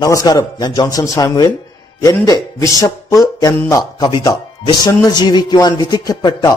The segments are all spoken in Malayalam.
നമസ്കാരം. ഞാൻ ജോൺസൺ സാമുവേൽ. എന്റെ വിശപ്പ് എന്ന കവിത വിശന്ന് ജീവിക്കുവാൻ വിധിക്കപ്പെട്ട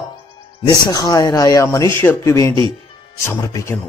നിസ്സഹായരായ മനുഷ്യർക്ക് വേണ്ടി സമർപ്പിക്കുന്നു.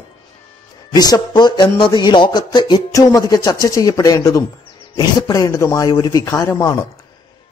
വിശപ്പ് എന്നത് ഈ ലോകത്ത് ഏറ്റവും അധികം ചർച്ച ചെയ്യപ്പെടേണ്ടതും എഴുതപ്പെടേണ്ടതുമായ ഒരു വികാരമാണ്.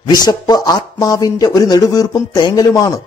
വിശപ്പ് ആത്മാവിന്റെ ഒരു നെടുവീർപ്പും തേങ്ങലുമാണ്.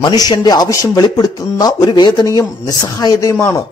മനുഷ്യന്റെ ആവശ്യം വെളിപ്പെടുത്തുന്ന ഒരു വേദനയും നിസ്സഹായതയുമാണ്.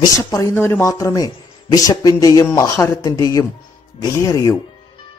വിശപ്പറിയുന്നവന് മാത്രമേ വിശപ്പിന്റെയും ആഹാരത്തിന്റെയും വിലയറിയൂ.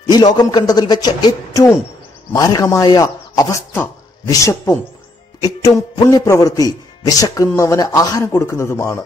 ഈ ലോകം കണ്ടതിൽ വെച്ച ഏറ്റവും മാരകമായ അവസ്ഥ വിശപ്പും ഏറ്റവും പുണ്യപ്രവൃത്തി വിശക്കുന്നവന് ആഹാരം കൊടുക്കുന്നതുമാണ്.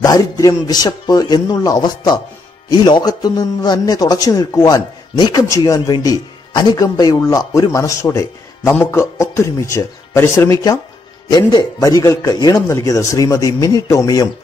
ദാരിദ്ര്യം വിശപ്പ് എന്നുള്ള അവസ്ഥ ഈ ലോകത്തു നിന്ന് തന്നെ തുടച്ചു നിൽക്കുവാൻ നീക്കം ചെയ്യാൻ വേണ്ടി അനുകമ്പയുള്ള ഒരു മനസ്സോടെ നമുക്ക് ഒത്തൊരുമിച്ച് പരിശ്രമിക്കാം. എന്റെ വരികൾക്ക് ഈണം നൽകിയത് ശ്രീമതി മിനി ടോമിയും.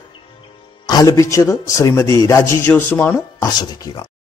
ആലപിച്ചത് ശ്രീമതി രാജി ജോസുമാണ്. ആസ്വദിക്കുക.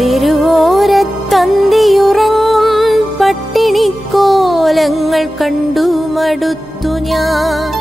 തെരുവോരത്തന്തിയുറങ്ങും പട്ടിണിക്കോലങ്ങൾ കണ്ടു മടുത്തു ഞാൻ.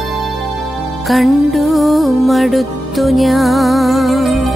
കണ്ടു മടുത്തു ഞാൻ.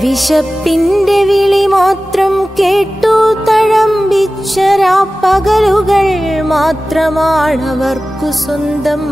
വിശപ്പിന്റെ വിളി മാത്രം കേട്ടു തഴമ്പിച്ചരാ പകലുകൾ മാത്രമാണവർക്കു സ്വന്തം.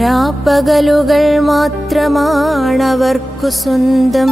രാപ്പകലുകൾ മാത്രമാണവർക്കു സ്വന്തം.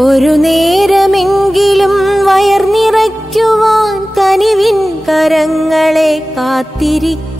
ഒരു നേരമെങ്കിലും വയർ നിറയ്ക്കുവാൻ കനിവിൻ കരങ്ങളെ കാത്തിരിക്കുന്നവർ.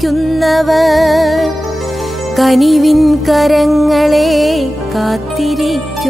കനിവിൻ കരങ്ങളെ കാത്തിരിക്കുന്നവർ.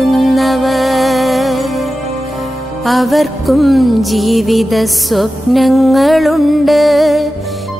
അവർക്കും ജീവിത സ്വപ്നങ്ങളുണ്ട്.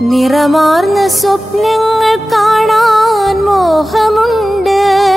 നിറമാർന്ന സ്വപ്നങ്ങൾ കാണാൻ മോഹമുണ്ട്.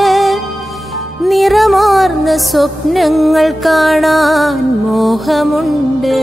നിറമാർന്ന സ്വപ്നങ്ങൾ കാണാൻ മോഹമുണ്ട്.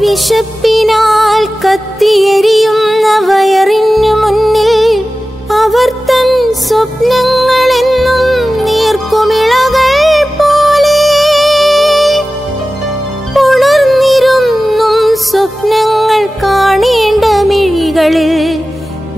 വിശപ്പിനാൽ കത്തിയെരിയുന്ന വയറിനു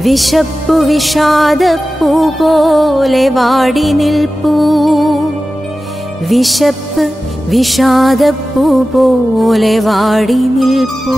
വിശപ്പു വിഷാദപ്പൂ പോലെ വാടി നിൽപ്പൂ. വിശപ്പ് വിഷാദപ്പൂ പോലെ വാടി നിൽപ്പൂ.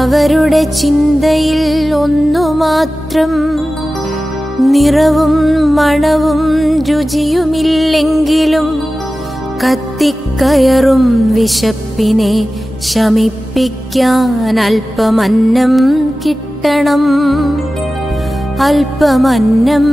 അവരുടെ ചിന്തയിൽ ഒന്നു മാത്രം നിറവും മണവും രുചിയുമില്ലെങ്കിലും കത്തിക്കയറും വിശപ്പിനെ ശമിപ്പിക്കാൻ അല്പമന്നം കിട്ടണം. അല്പമന്നം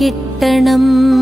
കിട്ടണം.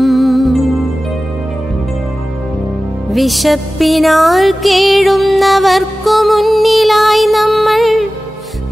വിശപ്പിനാൽ കേഴുന്നവർക്കു മുന്നിലായി നമ്മൾ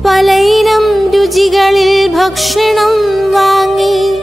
പലയിനം രുചികളിൽ ഭക്ഷണം വാങ്ങി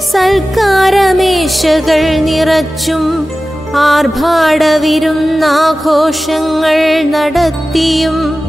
സൽക്കാരമേശകൾ നിറച്ചും ആർഭാടവിരുന്നാഘോഷങ്ങൾ നടത്തിയും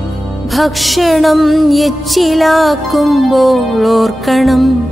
ഭക്ഷണം എച്ചിലാക്കുമ്പോൾ ഓർക്കണം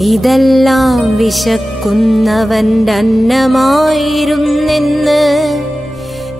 ഇതെല്ലാം വിശക്കുന്നവന്റെ അന്നമായിരുന്നെന്ന്.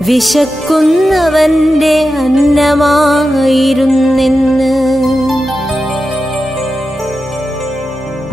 വിശക്കുന്നവന്റെ അന്നമായിരുന്നെന്ന്.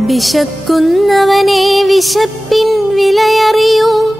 വിശക്കുന്നവനെ വിശപ്പിൻ വിലയറിയൂ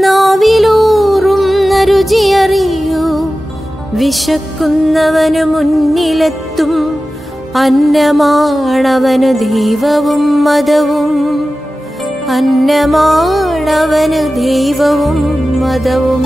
നാവിലൂറുന്ന രുചിയറിയൂ വിശക്കുന്നവനു മുന്നിലെത്തും. അന്നമാണവന് ദൈവവും മതവും. അന്നമാണവന് ദൈവവും മതവും.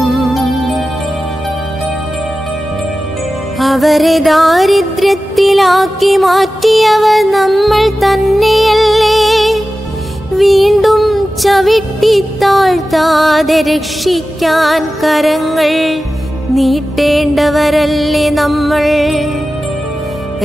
അവരെ ദാരിദ്ര്യത്തിലാക്കി മാറ്റിയവർ നമ്മൾ തന്നെയല്ലേ. ചവിട്ടി താഴ്ത്താതെ രക്ഷിക്കാൻ കരങ്ങൾ നീട്ടേണ്ടവരല്ലേ നമ്മൾ?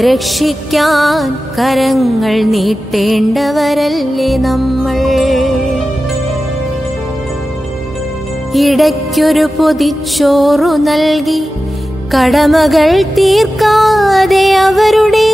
രക്ഷിക്കാൻ കരങ്ങൾ നീട്ടേണ്ടവരല്ലേ നമ്മൾ? ഇടയ്ക്കൊരു പൊതിച്ചോറു നൽകി കടമകൾ തീർക്കാതെ അവരുടെ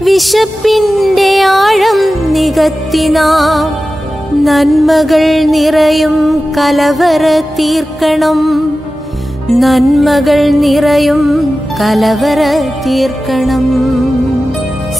വിശപ്പിന്റെ ആഴം നികത്തിനാം നന്മകൾ നിറയും കലവറ തീർക്കണം. നന്മകൾ നിറയും കലവറ തീർക്കണം.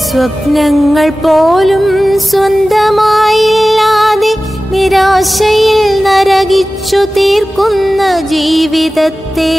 സ്വപ്നങ്ങൾ പോലും സ്വന്തമായില്ലാതെ നിരാശയിൽ നരകിച്ചു തീർക്കുന്ന ജീവിതത്തെ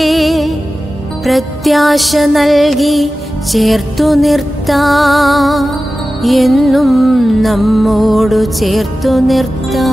പ്രത്യാശ നൽകി ചേർത്തു നിർത്താ എന്നും നമ്മോടു ചേർത്തു നിർത്താ.